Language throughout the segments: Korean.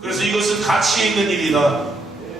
그래서 이것은 가치 있는 일이다.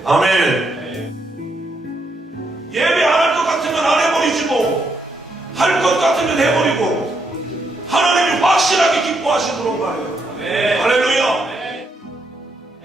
아멘. 예배 안 할 것 같으면 안 해버리지 뭐. 할 것 같으면 해버리고. 하나님이 확실하게 기뻐하시도록 말해요. 할렐루야.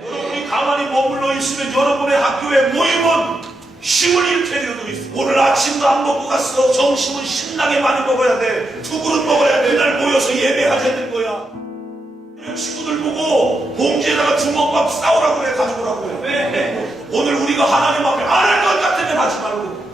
여러분이 가만히 머물러 있으면 여러분의 학교의 모임은 힘을 잃게 되어도 있어. 오늘 아침도 안 먹고 갔어. 점심은 신나게 많이 먹어야 돼. 두 그릇 먹어야 돼. 그날 모여서 예배하자는 거야. 친구들 보고 주먹밥 싸우라고 그래 가져오라고 해. 오늘 우리가 하나님 앞에 안 할 것 같으면 하지 말고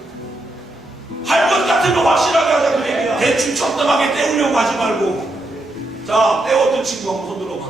할 것 같으면 확실하게 하자 그 얘기야. 대충 적당하게 때우려고 하지 말고 자 때웠던 친구 한번 손 들어봐.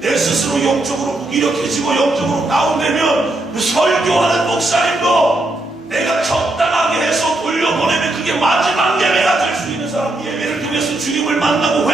내 스스로 영적으로 무기력해지고 영적으로 다운되면 그 설교하는 목사님도 내가 적당하게 해서 돌려보내면 그게 마지막 예배가 될 수 있는 사람 예배를 통해서 주님을 만나고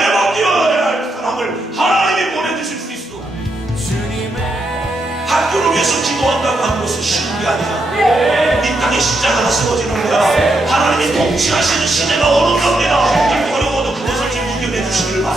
학교를 위해서 기도한다고 하는 것은 쉬운 게 아니야. 이 땅에 십자가가 세워지는 거야. 하나님이 통치하시는 시대가 오는 겁니다. 힘들고 어려워도 그것을 지금 이겨내주시길 바라.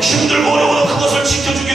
힘들고 어려워도 그것을 지켜주길